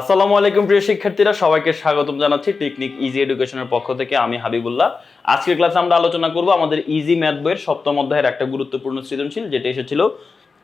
আসসালামু আলাইকুম, প্রিয় শিক্ষার্থীরা। সবাইকে স্বাগতম জানাচ্ছি টেকনিক ইজি এডুকেশনের পক্ষ থেকে। আমি হাবিবুল্লাহ। আজকের ক্লাসে আমরা আলোচনা করব আমাদের ইজি ম্যাথ বইয়ের সপ্তম অধ্যায়ের একটা গুরুত্বপূর্ণ সৃজনশীল, যেটা এসেছিল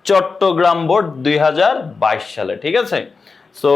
চট্টগ্রাম বোর্ড দুই হাজার বাইশ সালে, ঠিক আছে? সো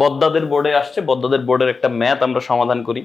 বদ্দাদের বোর্ডে আসছে। বদ্দাদের বোর্ডের একটা ম্যাথ আমরা সমাধান করি।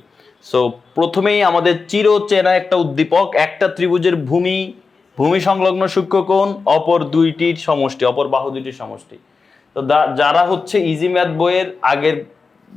সো প্রথমেই আমাদের চিরচেনা একটা উদ্দীপক, একটা ত্রিভুজের ভূমি ভূমি সংলগ্ন সূক্ষ্মকোণ অপর দুইটির সমষ্টি, অপর বাহু দুইটির সমষ্টি। তো যারা হচ্ছে ইজি ম্যাথ বইয়ের আগের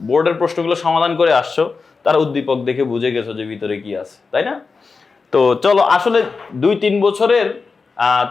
বোর্ডের প্রশ্নগুলো সমাধান করে আসছো, তারা উদ্দীপক দেখে বুঝে গেছো যে ভিতরে কি আছে, তাই না? তো চলো, আসলে দুই তিন বছরের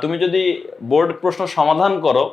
তুমি যদি বোর্ড প্রশ্ন সমাধান করো,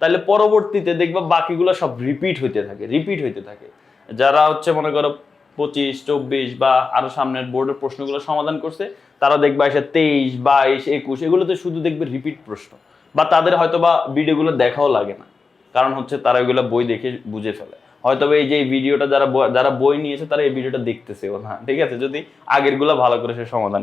তাহলে পরবর্তীতে দেখবা বাকিগুলো সব রিপিট হইতে থাকে রিপিট হইতে থাকে। যারা হচ্ছে মনে করো পঁচিশ, চব্বিশ বা আরও সামনের বোর্ডের প্রশ্নগুলো সমাধান করছে, তারা দেখবা এসে তেইশ, বাইশ, একুশ, এগুলোতে শুধু দেখবে রিপিট প্রশ্ন, বা তাদের হয়তো বা ভিডিওগুলো দেখাও লাগে না। কারণ হচ্ছে তারা ওইগুলো বই দেখে বুঝে ফেলে। হয়তো এই যে ভিডিওটা যারা যারা বই নিয়েছে তারা এই ভিডিওটা দেখতেছেও না, ঠিক আছে? যদি আগেরগুলো ভালো করে সে সমাধান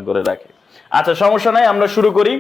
করে রাখে। আচ্ছা সমস্যা নাই, আমরা শুরু করি।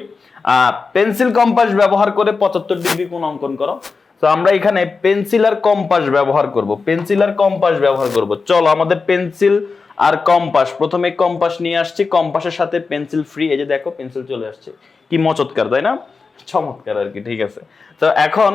পেন্সিল কম্পাস ব্যবহার করে পঁচাত্তর ডিগ্রি কোন অঙ্কন করো। তো আমরা এখানে পেন্সিল আর কম্পাস ব্যবহার করব পেন্সিল আর কম্পাস ব্যবহার করব। চলো, আমাদের পেন্সিল আর কম্পাস, প্রথমে কম্পাস নিয়ে আসছি, কম্পাসের সাথে পেন্সিল ফ্রি এই যে দেখো, পেন্সিল চলে আসছে। কি মচৎকার, তাই না? চমৎকার আর কি, ঠিক আছে? তো এখন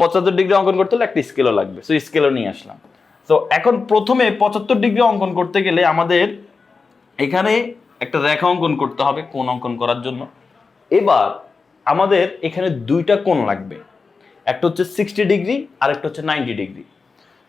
পঁচাত্তর ডিগ্রি অঙ্কন করতে হলে একটা স্কেলও লাগবে। সো স্কেলও নিয়ে আসলাম। তো এখন প্রথমে পঁচাত্তর ডিগ্রি অঙ্কন করতে গেলে আমাদের এখানে একটা রেখা অঙ্কন করতে হবে কোন অঙ্কন করার জন্য। এবার আমাদের এখানে দুইটা কোণ লাগবে। একটা হচ্ছে সিক্সটি ডিগ্রি আর একটা হচ্ছে নাইনটি ডিগ্রি।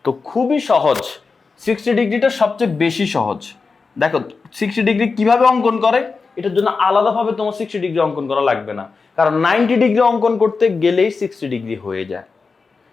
তো খুবই সহজ। সিক্সটি ডিগ্রিটা সবচেয়ে বেশি সহজ। দেখো সিক্সটি ডিগ্রি কীভাবে অঙ্কন করে? এটার জন্য আলাদাভাবে তোমার সিক্সটি ডিগ্রি অঙ্কন করা লাগবে না। কারণ নাইনটি ডিগ্রি অঙ্কন করতে গেলেই সিক্সটি ডিগ্রি হয়ে যায়।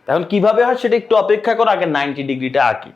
এখন কীভাবে হয় সেটা একটু অপেক্ষা করো, আগে নাইনটি ডিগ্রিটা আঁকি।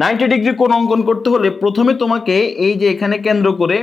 নাইনটি ডিগ্রি কোন অঙ্কন করতে হলে প্রথমে তোমাকে এই যে এখানে কেন্দ্র করে,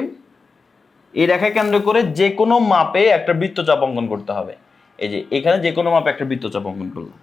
এই রেখা কেন্দ্র করে যে কোনো মাপে একটা বৃত্তচাপ অঙ্কন করতে হবে। এই যে এখানে যে কোনো মাপে একটা বৃত্তচাপ অঙ্কন করলাম।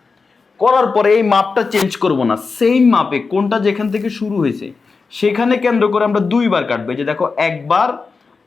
করার পরে এই মাপটা চেঞ্জ করব না। সেম মাপে কোনটা যেখান থেকে শুরু হয়েছে, সেখানে কেন্দ্র করে আমরা দুইবার কাটবো। যে দেখো, একবার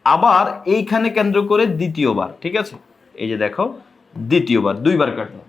আবার এইখানে কেন্দ্র করে দ্বিতীয়বার, ঠিক আছে? এই যে দেখো, দ্বিতীয়বার, দুইবার কাটলাম।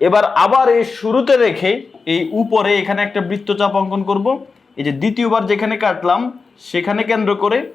এবার আবার এই শুরুতে রেখে এই উপরে এখানে একটা বৃত্তচাপ অঙ্কন করব। এই যে দ্বিতীয়বার যেখানে কাটলাম, সেখানে কেন্দ্র করে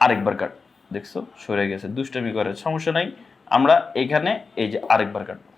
আরেকবার কাট। দেখছ? সরে গেছে, দুষ্টমি করে, সমস্যা নাই। আমরা এখানে এই যে আরেকবার কাটবো।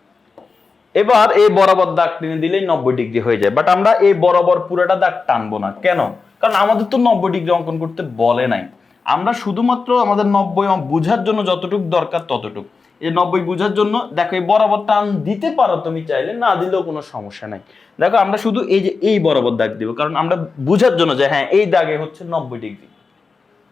এবার এই বরাবর দাগ টেনে দিলেই নব্বই ডিগ্রি হয়ে যায়। বাট আমরা এই বরাবর পুরোটা দাগ টানবো না। কেন? কারণ আমাদের তো নব্বই ডিগ্রি অঙ্কন করতে বলে নাই। আমরা শুধুমাত্র আমাদের নব্বই বুঝার জন্য যতটুকু দরকার ততটুকু। এই নব্বই বুঝার জন্য দেখো এই বরাবর টান দিতে পারো তুমি চাইলে, না দিলেও কোনো সমস্যা নাই। দেখো আমরা শুধু এই যে এই বরাবর দাগ দিব, কারণ আমরা বুঝার জন্য যে হ্যাঁ এই দাগে হচ্ছে নব্বই ডিগ্রি।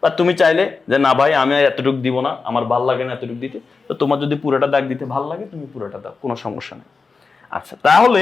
বা তুমি চাইলে যে, না ভাই, আমি আর এতটুকু দিব না, আমার ভালো লাগে না এতটুকু দিতে। তো তোমার যদি পুরোটা দাগ দিতে ভালো লাগে, তুমি পুরোটা দাও, কোনো সমস্যা নেই। আচ্ছা তাহলে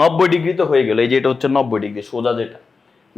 নব্বই ডিগ্রি তো হয়ে গেল, এই যে এটা হচ্ছে নব্বই ডিগ্রি, সোজা যেটা।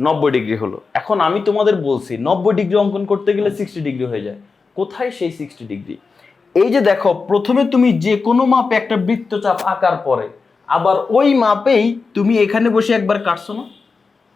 নব্বই ডিগ্রি হলো। এখন আমি তোমাদের বলছি, নব্বই ডিগ্রি অঙ্কন করতে গেলে সিক্সটি ডিগ্রি হয়ে যায়। কোথায় সেই সিক্সটি ডিগ্রি? এই যে দেখো, প্রথমে তুমি যে কোনো মাপে একটা বৃত্তচাপ আঁকার পরে, আবার ওই মাপেই তুমি এখানে বসে একবার কাটছো না?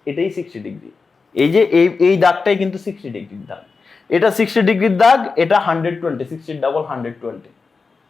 এটাই সিক্সটি ডিগ্রি। এই যে এই এই দাগটাই কিন্তু সিক্সটি ডিগ্রির দাগ। এটা সিক্সটি ডিগ্রির দাগ, এটা hundred twenty sixty double hundred twenty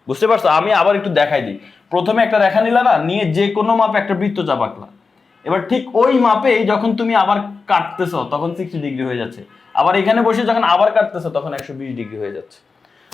বুঝতে পারছ? আমি আবার একটু দেখাই দিই। প্রথমে একটা রেখা নিলা না, নিয়ে যে কোনো মাপে একটা বৃত্তচাপ আঁকলা। এবার ঠিক ওই মাপে যখন তুমি আবার কাটতেছো, তখন সিক্সটি ডিগ্রি হয়ে যাচ্ছে। আবার এখানে বসে যখন আবার কাটতেছো, তখন একশো বিশ ডিগ্রি হয়ে যাচ্ছে।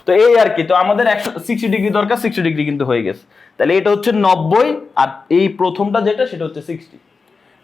তো এই আর কি, তো আমাদের একশো সিক্সটি ডিগ্রি দরকার সিক্সটি ডিগ্রি কিন্তু হয়ে গেছে। তাহলে এটা হচ্ছে নব্বই, আর এই প্রথমটা যেটা, সেটা হচ্ছে সিক্সটি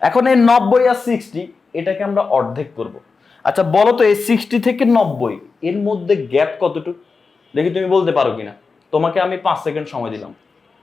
এখন এই নব্বই আর সিক্সটি এটাকে আমরা অর্ধেক করব। আচ্ছা বলো তো, এই সিক্সটি থেকে নব্বই, এর মধ্যে গ্যাপ কতটুকু? দেখি তুমি বলতে পারো কিনা। তোমাকে আমি পাঁচ সেকেন্ড সময় দিলাম।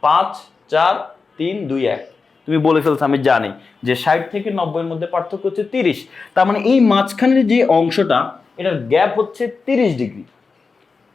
পাঁচ, চার, তিন, দুই, এক। তুমি বলে ফেলছো, আমি জানি। যে ষাট থেকে নব্বইয়ের মধ্যে পার্থক্য হচ্ছে তিরিশ। তার মানে এই মাঝখানের যে অংশটা, এটার গ্যাপ হচ্ছে তিরিশ ডিগ্রি।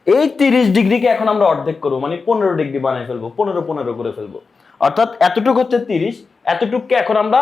এই তিরিশ ডিগ্রিকে এখন আমরা অর্ধেক করব মানে পনেরো ডিগ্রি বানাই ফেলব, পনেরো পনেরো করে ফেলব। অর্থাৎ এতটুকু হচ্ছে তিরিশ, এতটুকুকে এখন আমরা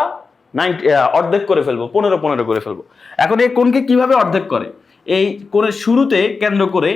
নাইনটি অর্ধেক করে ফেলব, পনেরো পনেরো করে ফেলব। এখন এই কোনকে কীভাবে অর্ধেক করে? এই কোণের শুরুতে কেন্দ্র করে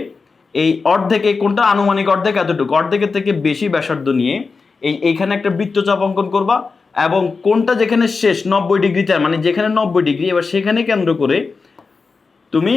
এই অর্ধেক কোণটা আনুমানিক অর্ধেক এতটুকু। অর্ধেকের থেকে বেশি ব্যাসার্ধ নিয়ে এই, এইখানে একটা বৃত্তচাপ অঙ্কন করবা। এবং কোনটা যেখানে শেষ? নব্বই ডিগ্রিতে মানে যেখানে নব্বই ডিগ্রি, এবার সেখানে কেন্দ্র করে তুমি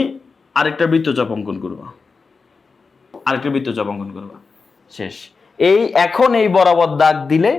আরেকটা বৃত্তচাপ অঙ্কন করবা। আরেকটা বৃত্তচাপ অঙ্কন করবা। শেষ। এই এখন এই বরাবর দাগ দিলে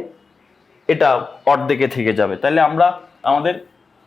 এটা অর্ধেকে থেকে যাবে। তাহলে আমরা আমাদের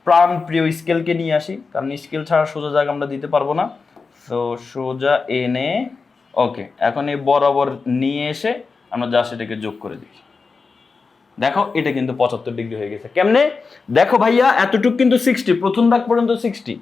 প্রাণ প্রিয় স্কেলকে নিয়ে আসি, কারণ স্কেল ছাড়া সোজা জায়গা আমরা দিতে পারব না। তো সোজা এনে ওকে এখন এই বরাবর নিয়ে এসে আমরা যা সেটাকে যোগ করে দিই। দেখো, এটা কিন্তু পঁচাত্তর ডিগ্রি হয়ে গেছে। কেমনে? দেখো ভাইয়া, এতটুক কিন্তু সিক্সটি প্রথম দাগ পর্যন্ত সিক্সটি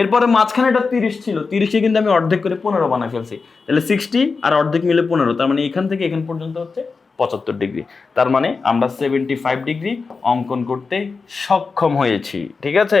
এরপরে মাঝখানে এটা তিরিশ ছিল, তিরিশে কিন্তু আমি অর্ধেক করে পনেরো বানা ফেলছি। তাহলে সিক্সটি আর অর্ধেক মিলে পনেরো, তার মানে এখান থেকে এখান পর্যন্ত হচ্ছে পঁচাত্তর ডিগ্রি তার মানে আমরা সেভেন্টি ফাইভ ডিগ্রি অঙ্কন করতে সক্ষম হয়েছি, ঠিক আছে?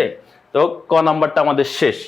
তো ক নাম্বারটা আমাদের শেষ।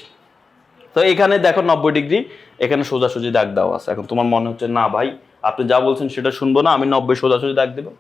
তো এখানে দেখো নব্বই ডিগ্রি এখানে সোজাসুজি দাগ দেওয়া আছে। এখন তোমার মনে হচ্ছে, না ভাই, আপনি যা বলছেন সেটা শুনব না, আমি নব্বই সোজাসুজি দাগ দেবো?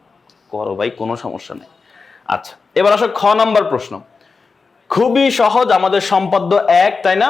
করো ভাই, কোনো সমস্যা নেই। আচ্ছা এবার আসো খ নাম্বার প্রশ্ন। খুবই সহজ, আমাদের সম্পাদ্য এক, তাই না?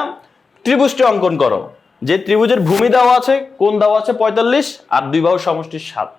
ত্রিভুজটি অঙ্কন করো। যে ত্রিভুজের ভূমি দেওয়া আছে, কোন দেওয়া আছে? পঁয়তাল্লিশ, আর দুই বাহু সমষ্টি সাত।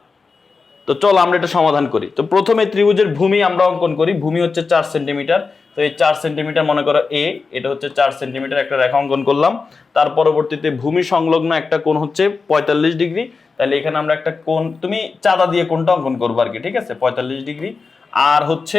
তো চলো আমরা এটা সমাধান করি। তো প্রথমে ত্রিভুজের ভূমি আমরা অঙ্কন করি। ভূমি হচ্ছে চার সেন্টিমিটার। তো এই চার সেন্টিমিটার মনে করো এ এটা হচ্ছে চার সেন্টিমিটার একটা রেখা অঙ্কন করলাম। তার পরবর্তীতে ভূমি সংলগ্ন একটা কোণ হচ্ছে পঁয়তাল্লিশ ডিগ্রি। তাহলে এখানে আমরা একটা কোন তুমি চাঁদা দিয়ে কোনটা অঙ্কন করব আর কি, ঠিক আছে? পঁয়তাল্লিশ ডিগ্রি। আর হচ্ছে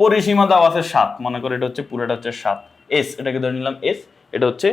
পরিসীমা দেওয়া আছে সাত। মনে করো এটা হচ্ছে পুরোটা হচ্ছে সাত। এস এটাকে ধরে নিলাম এস এটা হচ্ছে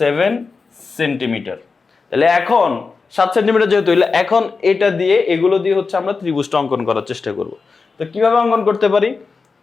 সেভেন সেন্টিমিটার তাহলে এখন, সাত সেন্টিমিটার যেহেতু এখন এটা দিয়ে, এগুলো দিয়ে হচ্ছে আমরা ত্রিভুজটা অঙ্কন করার চেষ্টা করব। তো কীভাবে অঙ্কন করতে পারি?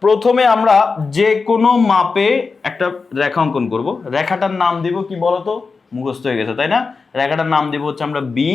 প্রথমে আমরা যে কোনো মাপে একটা রেখা অঙ্কন করব। রেখাটার নাম দিব কি বলতো? মুখস্থ হয়ে গেছে, তাই না? রেখাটার নাম দিব হচ্ছে আমরা বি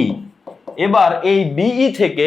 ই এবার এই বিই থেকে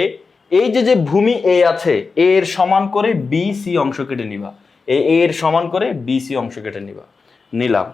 এই যে যে ভূমি এ আছে এ এর সমান করে বি সি অংশ কেটে নিবা। এই এ এর সমান করে বি সি অংশ কেটে নিবা। নিলাম।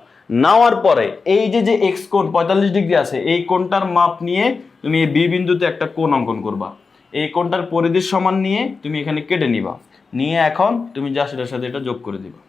নেওয়ার পরে এই যে যে এক্স কোণ, পঁয়তাল্লিশ ডিগ্রি আছে, এই কোণটার মাপ নিয়ে তুমি এই বি বিন্দুতে একটা কোণ অঙ্কন করবা। এই কোণটার পরিধির সমান নিয়ে তুমি এখানে কেটে নিবা। নিয়ে এখন তুমি যা সেটার সাথে এটা যোগ করে দিবা।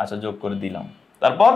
আচ্ছা যোগ করে দিলাম। তারপর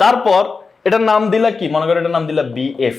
তারপর এটার নাম দিলা কি? মনে করো এটার নাম দিলা বিএফ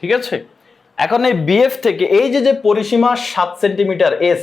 ঠিক আছে? এখন এই বিএফ থেকে, এই যে যে পরিসীমা সাত সেন্টিমিটার এস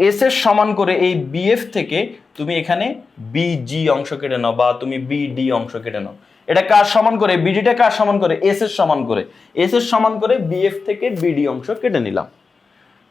এস এর সমান করে এই বিএফ থেকে তুমি এখানে বিজি অংশ কেটে নাও বা তুমি বিডি অংশ কেটে নাও। এটা কার সমান করে? বিডিটা কার সমান করে? এস এর সমান করে। এস এর সমান করে বিএফ থেকে বিডি অংশ কেটে নিলাম।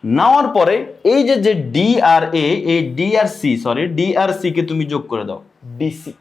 নেওয়ার পরে এই যে যে ডি আর এ এই D R C sorry D R C কে তুমি যোগ করে দাও। ডিসি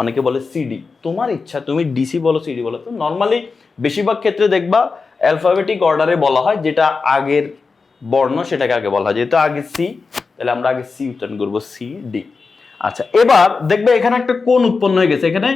অনেকে বলে সিডি তোমার ইচ্ছা, তুমি ডিসি বলো সিডি বলো। তো নর্মালি বেশিরভাগ ক্ষেত্রে দেখবা অ্যালফাবেটিক অর্ডারে বলা হয়, যেটা আগের বর্ণ সেটাকে আগে বলা হয়। যেহেতু আগে সি তাহলে আমরা আগে সি উচ্চারণ করব সি ডি আচ্ছা এবার দেখবে এখানে একটা কোন উৎপন্ন হয়ে গেছে। এখানে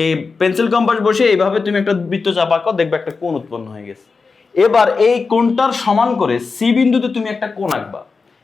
এই পেন্সিল কম্পাস বসে এইভাবে তুমি একটা বৃত্ত চাপা কর দেখবে একটা কোন উৎপন্ন হয়ে গেছে। এবার এই কোনটার সমান করে সি বিন্দুতে তুমি একটা কোন আঁকবা।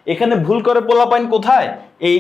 এখানে ভুল করে পোলাপাইন কোথায়? এই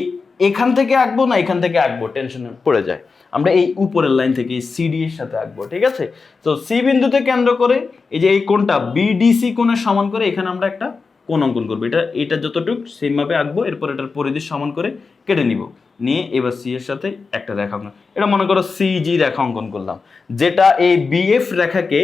এখান থেকে আঁকবো না এখান থেকে আঁকবো টেনশন পড়ে যায়। আমরা এই উপরের লাইন থেকে সিডি এর সাথে আঁকবো, ঠিক আছে? তো সি বিন্দুতে কেন্দ্র করে এই যে এই কোণটা বিডিসি কোণের সমান করে এখানে আমরা একটা কোণ অঙ্কন করব। এটা এটা যতটুক সেম ভাবে আঁকবো, এরপর এটার পরিধির সমান করে কেটে নিব। নিয়ে এবার সি এর সাথে একটা রেখা অঙ্কন এটা মনে করো সিজি রেখা অঙ্কন করলাম, যেটা এই বিএফ রেখাকে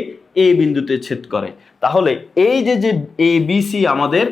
এ বিন্দুতে ছেদ করে। তাহলে এই যে যে এ বিসি আমাদের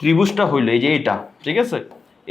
ত্রিভুজটা হইল, এই যে এটা, ঠিক আছে?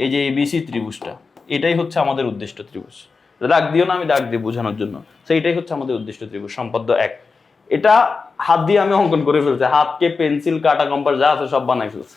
এই যে এ এবিসি ত্রিভুজটা, এটাই হচ্ছে আমাদের উদ্দিষ্ট ত্রিভুজ। রাগ দিও না, আমি দাগ দিই বোঝানোর জন্য। তো এটাই হচ্ছে আমাদের উদ্দিষ্ট ত্রিভুজ, সম্পাদ্য এক। এটা হাত দিয়ে আমি অঙ্কন করে ফেলছি। হাতকে পেন্সিল, কাটা, কম্পাস, যা আছে সব বানাই ফেলছি।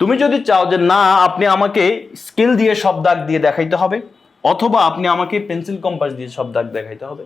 তুমি যদি চাও যে না, আপনি আমাকে স্কেল দিয়ে সব দাগ দিয়ে দেখাইতে হবে, অথবা আপনি আমাকে পেন্সিল, কম্পাস দিয়ে সব দাগ দেখাইতে হবে,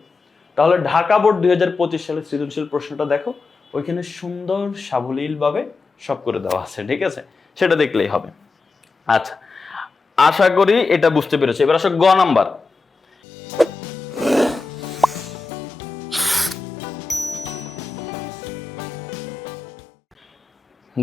তাহলে ঢাকা বোর্ড দুই হাজার পঁচিশ সালের সৃজনশীল প্রশ্নটা দেখো। ওইখানে সুন্দর, সাবলীলভাবে সব করে দেওয়া আছে, ঠিক আছে? সেটা দেখলেই হবে। আচ্ছা আশা করি এটা বুঝতে পেরেছি। এবার আসো গ নাম্বার।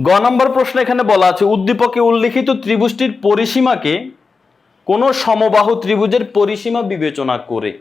গ নম্বর প্রশ্ন এখানে বলা আছে, উদ্দীপকে উল্লিখিত ত্রিভুজটির পরিসীমাকে কোন সমবাহু ত্রিভুজের পরিসীমা বিবেচনা করে।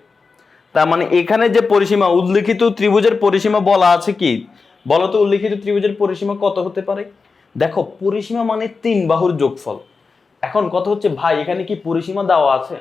তার মানে এখানে যে পরিসীমা, উল্লিখিত ত্রিভুজের পরিসীমা বলা আছে কি? বলতো উল্লিখিত ত্রিভুজের পরিসীমা কত হতে পারে? দেখো, পরিসীমা মানে তিন বাহুর যোগফল। এখন কথা হচ্ছে, ভাই, এখানে কি পরিসীমা দেওয়া আছে?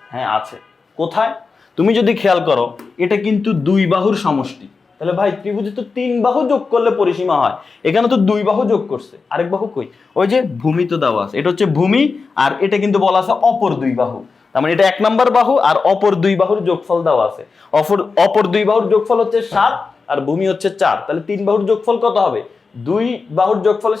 হ্যাঁ আছে। কোথায়? তুমি যদি খেয়াল করো, এটা কিন্তু দুই বাহুর সমষ্টি। তাহলে ভাই ত্রিভুজে তো তিন বাহু যোগ করলে পরিসীমা হয়। এখানে তো দুই বাহু যোগ করছে। আরেক বাহু কই? ওই যে ভূমি তো দেওয়া আছে। এটা হচ্ছে ভূমি আর এটা কিন্তু বলা আছে অপর দুই বাহু। তার মানে এটা এক নম্বর বাহু আর অপর দুই বাহুর যোগফল দেওয়া আছে। অপর অপর দুই বাহুর যোগফল হচ্ছে সাত আর ভূমি হচ্ছে চার। তাহলে তিন বাহুর যোগফল কত হবে? দুই বাহুর যোগফলের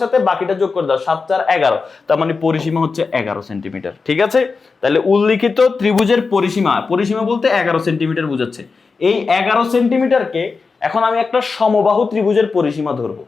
সাথে বাকিটা যোগ করে দাও, সাত, চার, এগারো। তার মানে পরিসীমা হচ্ছে এগারো সেন্টিমিটার। ঠিক আছে? তাহলে উল্লিখিত ত্রিভুজের পরিসীমা পরিসীমা বলতে এগারো সেন্টিমিটার বোঝাচ্ছে। এই এগারো সেন্টিমিটারকে এখন আমি একটা সমবাহু ত্রিভুজের পরিসীমা ধরব।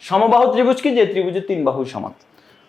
সমবাহু ত্রিভুজ কি? যে ত্রিভুজের তিন বাহু সমান।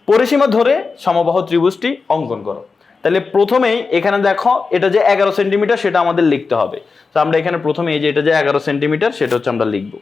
পরিসীমা ধরে সমবাহু ত্রিভুজটি অঙ্কন করো। তাহলে প্রথমেই এখানে দেখো, এটা যে এগারো সেন্টিমিটার, সেটা আমাদের লিখতে হবে। তো আমরা এখানে প্রথমে এই যে এটা যে এগারো সেন্টিমিটার, সেটা হচ্ছে আমরা লিখব।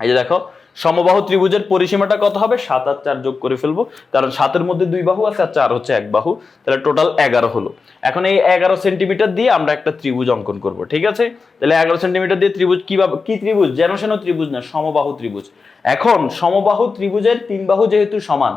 এই যে দেখো সমবাহু ত্রিভুজের পরিসীমাটা কত হবে? সাত আর চার যোগ করে ফেলব। কারণ সাতের মধ্যে দুই বাহু আছে আর চার হচ্ছে এক বাহু। তাহলে টোটাল এগারো হলো। এখন এই এগারো সেন্টিমিটার দিয়ে আমরা একটা ত্রিভুজ অঙ্কন করব, ঠিক আছে? তাহলে এগারো সেন্টিমিটার দিয়ে ত্রিভুজ কীভাবে কি ত্রিভুজ? যেন সেন ত্রিভুজ না, সমবাহু ত্রিভুজ। এখন সমবাহু ত্রিভুজের তিন বাহু যেহেতু সমান,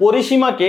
পরিসীমাকে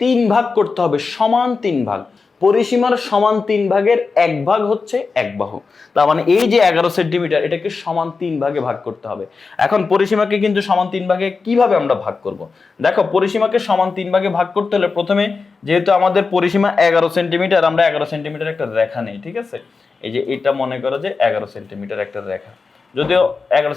তিন ভাগ করতে হবে, সমান তিন ভাগ। পরিসীমার সমান তিন ভাগের এক ভাগ হচ্ছে এক বাহু। তার মানে এই যে এগারো সেন্টিমিটার, এটাকে সমান তিন ভাগে ভাগ করতে হবে। এখন পরিসীমাকে কিন্তু সমান তিন ভাগে কীভাবে আমরা ভাগ করব? দেখো, পরিসীমাকে সমান তিন ভাগে ভাগ করতে হলে প্রথমে যেহেতু আমাদের পরিসীমা এগারো সেন্টিমিটার, আমরা এগারো সেন্টিমিটার একটা রেখা নেই, ঠিক আছে? এই যে এটা মনে করো যে এগারো সেন্টিমিটার একটা রেখা। যদিও এগারো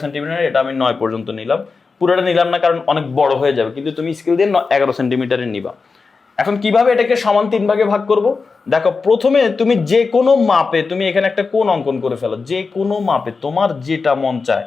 সেন্টিমিটার, এটা আমি নয় পর্যন্ত নিলাম। পুরোটা নিলাম না, কারণ অনেক বড় হয়ে যাবে। কিন্তু তুমি স্কেল দিয়ে এগারো সেন্টিমিটারে নিবা। এখন কীভাবে এটাকে সমান তিন ভাগে ভাগ করব? দেখো, প্রথমে তুমি যে কোনো মাপে তুমি এখানে একটা কোণ অঙ্কন করে ফেলো। যে কোনো মাপে তোমার যেটা মন চায়,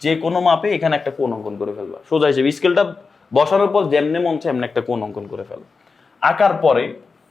যে কোনো মাপে এখানে একটা কোণ অঙ্কন করে ফেলবা। সোজা হিসেবে স্কেলটা বসানোর পর যেমনি মন চায় এমনি একটা কোণ অঙ্কন করে ফেলো। আঁকার পরে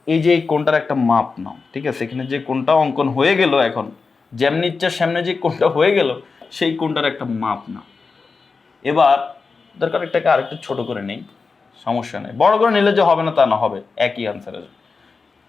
এই যে এই একটা মাপ নাও, ঠিক আছে? এখানে যে কোণটা অঙ্কন হয়ে গেল এখন, যেমনি ইচ্ছা সামনে যে কোণটা হয়ে গেল, সেই কোণটার একটা মাপ নাও। এবার দরকার এটাকে আরেকটু ছোট করে নেই। সমস্যা নেই। বড় করে নিলে যে হবে না তা না, হবে। একই আনসার আসবে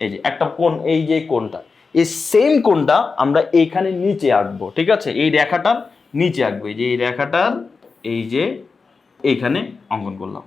এই যে একটা কোন এই যে কোনটা এই সেম কোনটা আমরা এইখানে নিচে আঁকবো, ঠিক আছে? এই রেখাটার নিচে আঁকবো। এই যে এই রেখাটার, এই যে এইখানে অঙ্কন করলাম।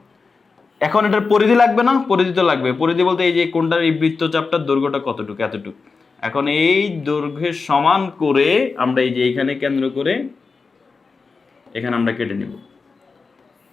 এখন এটার পরিধি লাগবে না? পরিধি তো লাগবে। পরিধি বলতে এই যে কোনটার এই বৃত্তচাপটার দৈর্ঘ্যটা কতটুকু, এতটুকু। এখন এই দৈর্ঘ্যের সমান করে আমরা এই যে এইখানে কেন্দ্র করে এখানে আমরা কেটে নিব।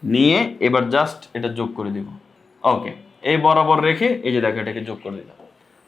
নিয়ে এবার জাস্ট এটা যোগ করে দিব। ওকে এই বরাবর রেখে এই যে দেখো এটাকে যোগ করে দিলাম।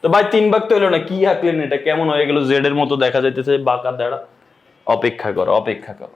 তো ভাই, তিন ভাগ তো এলো না, কি আঁকলেন এটা? কেমন হয়ে গেল? জেড এর মতো দেখা যাইতেছে, বাঁকা দাঁড়া। অপেক্ষা করো অপেক্ষা করো।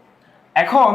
এখন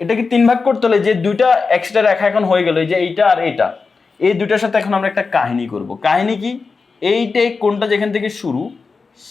এটাকে তিন ভাগ করতে হলে যে দুইটা এক্সট্রা রেখা এখন হয়ে গেল, এই যে এইটা আর এইটা, এই দুইটার সাথে এখন আমরা একটা কাহিনী করব। কাহিনী কি? এইটাই কোনটা যেখান থেকে শুরু,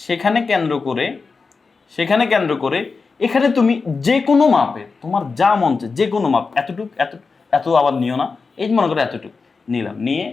সেখানে কেন্দ্র করে, সেখানে কেন্দ্র করে এখানে তুমি যে কোনো মাপে, তোমার যা মন যে কোনো মাপ, এতটুক এত এত আবার নিও না, এই মনে করো এতটুক, নিলাম, নিয়ে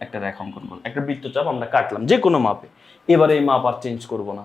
একটা রেখা অঙ্কন করলাম, একটা বৃত্তচাপ আমরা কাটলাম যে কোনো মাপে। এবার এই মাপ আর চেঞ্জ করব না।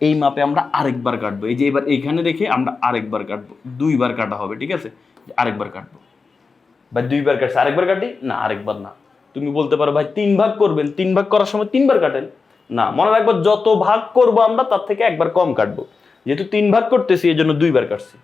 এই মাপে আমরা আরেকবার কাটবো, এই যে এবার এইখানে রেখে আমরা আরেকবার কাটবো, দুইবার কাটা হবে, ঠিক আছে? আরেকবার কাটবো। ভাই, দুইবার কাটছে, আরেকবার কাটি? না, আরেকবার না। তুমি বলতে পারো, ভাই, তিন ভাগ করবেন, তিন ভাগ করার সময় তিনবার কাটেন। না, মনে রাখব, যত ভাগ করব আমরা, তার থেকে একবার কম কাটবো। যেহেতু তিন ভাগ করতেছি এই জন্য দুইবার কাটছি।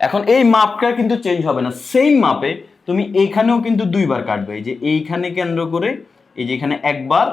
এখন এই মাপটা কিন্তু চেঞ্জ হবে না। সেম মাপে তুমি এইখানেও কিন্তু দুইবার কাটবে। এই যে এইখানে কেন্দ্র করে, এই যে এখানে একবার,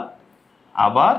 আবার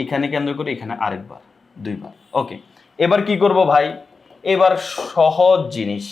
এইখানে কেন্দ্র করে, এখানে আরেকবার দুইবার ওকে এবার কি করব ভাই? এবার সহজ জিনিস।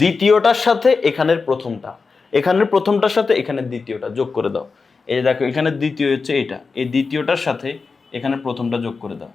দ্বিতীয়টার সাথে এখানের প্রথমটা। এখানের প্রথমটার সাথে এখানের দ্বিতীয়টা যোগ করে দাও। এই দেখো, এখানে দ্বিতীয় হচ্ছে এটা। এই দ্বিতীয়টার সাথে এখানে প্রথমটা যোগ করে দাও।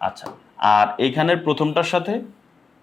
আচ্ছা আর এইখানের প্রথমটার সাথে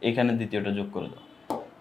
এখানে দ্বিতীয়টা যোগ করে দাও।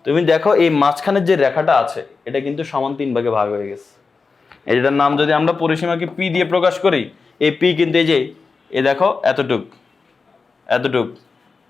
তুমি দেখো এই মাঝখানের যে রেখাটা আছে, এটা কিন্তু সমান তিন ভাগে ভাগ হয়ে গেছে। এটার নাম যদি আমরা পরিসীমাকে পি দিয়ে প্রকাশ করি, এই পি কিন্তু এই যে, এ দেখো এতটুক এতটুক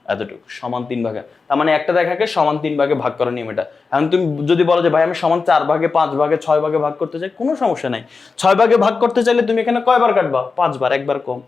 এতটুক, সমান তিন ভাগে। তার মানে একটা রেখাকে সমান তিন ভাগে ভাগ করার নিয়ম এটা। এখন তুমি যদি বলো যে, ভাই, আমি সমান চার ভাগে, পাঁচ ভাগে, ছয় ভাগে ভাগ করতে চাই, কোনো সমস্যা নাই। ছয় ভাগে ভাগ করতে চাইলে তুমি এখানে কয়বার কাটবা? পাঁচবার, একবার কম।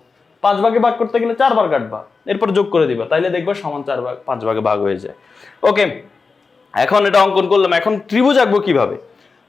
পাঁচ ভাগে ভাগ করতে গেলে চারবার কাটবা। এরপর যোগ করে দিবা, তাইলে দেখবা সমান চার ভাগ, পাঁচ ভাগে ভাগ হয়ে যায়। ওকে, এখন এটা অঙ্কন করলাম, এখন ত্রিভুজ আঁকবো কীভাবে?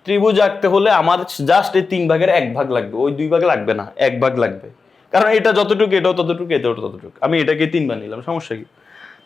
ত্রিভুজ আঁকতে হলে আমার জাস্ট এই তিন ভাগের এক ভাগ লাগবে, ওই দুই ভাগ লাগবে না, এক ভাগ লাগবে। কারণ এটা যতটুকু, এটাও ততটুকু এটাও ততটুকু। আমি এটাকে তিনবার নিলাম সমস্যা কি?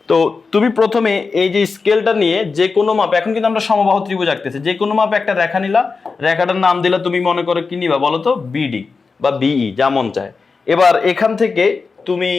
তো তুমি প্রথমে এই যে স্কেলটা নিয়ে যে কোনো মাপ, এখন কিন্তু আমরা সমবাহু ত্রিভুজ আঁকতেছি, যে কোনো মাপে একটা রেখা নিলা, রেখাটার নাম দিলা তুমি মনে করো কি নিবা বলো তো? বিডি বা বিই যা মন চায়। এবার এখান থেকে তুমি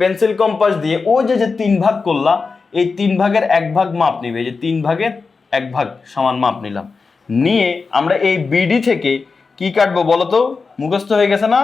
পেন্সিল কম্পাস দিয়ে ও যে যে তিন ভাগ করলা, এই তিন ভাগের এক ভাগ মাপ নিবে। যে তিন ভাগের এক ভাগ সমান মাপ নিলাম। নিয়ে আমরা এই বিডি থেকে কি কাটবো বলো তো? মুখস্থ হয়ে গেছে না?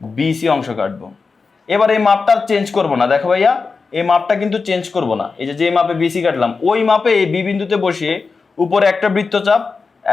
বিসি অংশ কাটবো। এবার এই মাপটা চেঞ্জ করব না। দেখো ভাইয়া, এই মাপটা কিন্তু চেঞ্জ করব না। এই যে যে মাপে বিসি কাটলাম, ওই মাপে এই বি বিন্দুতে বসিয়ে উপরে একটা বৃত্তচাপ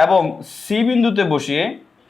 এবং সি বিন্দুতে বসিয়ে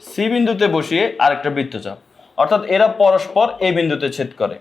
সি বিন্দুতে বসিয়ে আরেকটা বৃত্তচাপ। অর্থাৎ এরা পরস্পর এই বিন্দুতে ছেদ করে।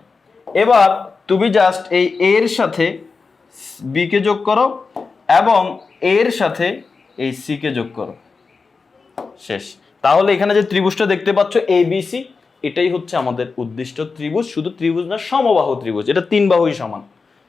এবার তুমি জাস্ট এই এর সাথে বি কে যোগ করো এবং এর সাথে এই সি কে যোগ করো। শেষ। তাহলে এখানে যে ত্রিভুজটা দেখতে পাচ্ছ এ বিসি এটাই হচ্ছে আমাদের উদ্দিষ্ট ত্রিভুজ, শুধু ত্রিভুজ না, সমবাহু ত্রিভুজ। এটা তিন বাহুই সমান।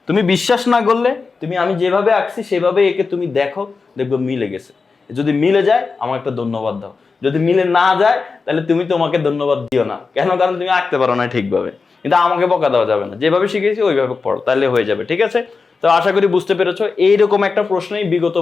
তুমি বিশ্বাস না করলে, তুমি আমি যেভাবে আঁকছি, সেভাবে একে তুমি দেখো, দেখবে মিলে গেছে। যদি মিলে যায়, আমাকে একটা ধন্যবাদ দাও। যদি মিলে না যায়, তাহলে তুমি তোমাকে ধন্যবাদ দিও না। কেন? কারণ তুমি আঁকতে পারো না ঠিকভাবে। কিন্তু আমাকে বকা দেওয়া যাবে না। যেভাবে শিখেছি, ওইভাবে পড়ো, তাহলে হয়ে যাবে, ঠিক আছে? তো আশা করি বুঝতে পেরেছ, এইরকম একটা প্রশ্নই বিগত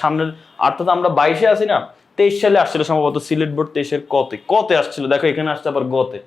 সামনের, অর্থাৎ আমরা বাইশে আছি না, তেইশ সালে আসছিল সম্ভবত সিলেট বোর্ড তেইশের কতে। কতে আসছিল, দেখো এখানে আসছে আবার গতে।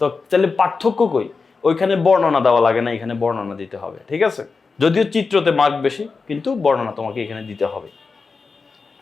তো তাহলে পার্থক্য কই? ওইখানে বর্ণনা দেওয়া লাগে না, এখানে বর্ণনা দিতে হবে, ঠিক আছে? যদিও চিত্রতে মার্ক বেশি, কিন্তু বর্ণনা তোমাকে এখানে দিতে হবে।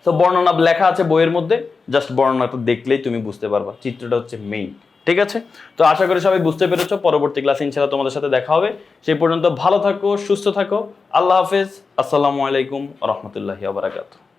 তো বর্ণনা লেখা আছে বইয়ের মধ্যে জাস্ট বর্ণনাটা দেখলেই তুমি বুঝতে পারবা, চিত্রটা হচ্ছে মেইন ঠিক আছে? তো আশা করি সবাই বুঝতে পেরেছ, পরবর্তী ক্লাসে ইনশাআল্লাহ তোমাদের সাথে দেখা হবে, সেই পর্যন্ত ভালো থাকো, সুস্থ থাকো, আল্লাহ হাফেজ, আসসালামু আলাইকুম রহমতুল্লাহি আবরাকাতুহ